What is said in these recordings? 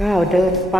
ก้าวเดินไป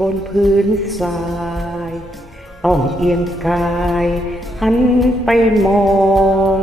บนพื้นทรายต้องเอียงกายหันไปมอง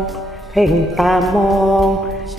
เพ่งตามอง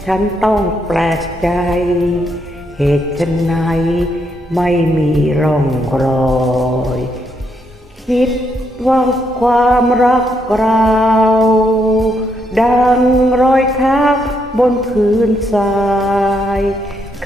ฉันต้องแปลกใจ เหตุไฉนไม่มีร่องรอย คิดว่าความรักเราดังรอยเท้าบนพื้นทราย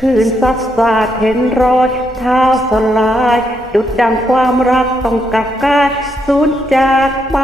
คืนซัดสาดเห็นรอยเท้าสลาย ดุดดังความรักต้องกลับกายสูญจากไป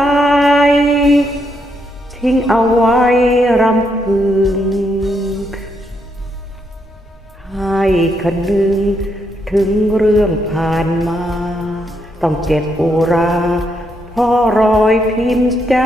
ทิ้งเอาไว้รำพึง ให้คนึงถึงเรื่องผ่านมา ต้องเจ็บอุราพราะรอยพิมพ์ใจ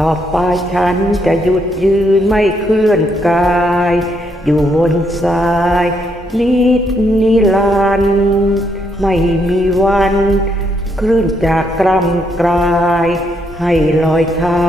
ต่อไปฉันจะหยุดยืนไม่เคลื่อนกาย อยู่บนทราย นิดนิรันด์ไม่มีวันคลื่นจากกรำกราย ให้ลอยเท้า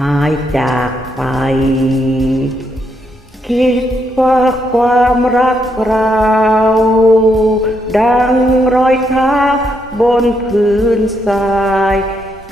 หายจากไป คิดว่าความรักเรา ดังรอยเท้าบนพื้นทราย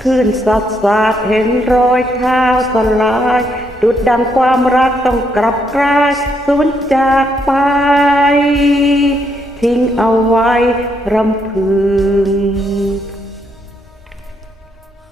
ขึ้นสัดสาดเห็นรอยเท้าสลาย ดุดดังความรักต้องกลับกลายสูญจากไป ทิ้งเอาไว้รำพึง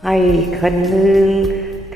ให้คะนึง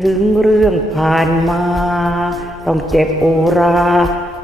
ถึงเรื่องผ่านมา ต้องเจ็บอุรา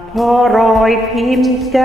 เพราะรอยพิมพ์ใจ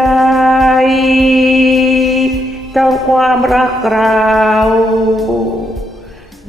เจ้าความรักเรา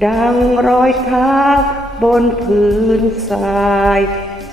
ดังรอยเท้าบนพื้นทราย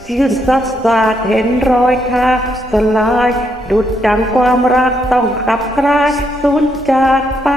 ชื่นสัดสาดเห็นรอยเท้าสลาย ดุดดังความรักต้องกลับกลายสูญจากไป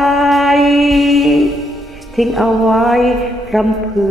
ทิ้งเอาไว้รำพึ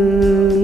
ง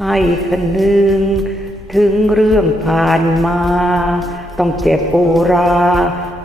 ให้คนึงถึงเรื่องผ่านมา ต้องเจ็บอุรา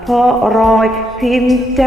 เพราะรอยพิมพ์ใจ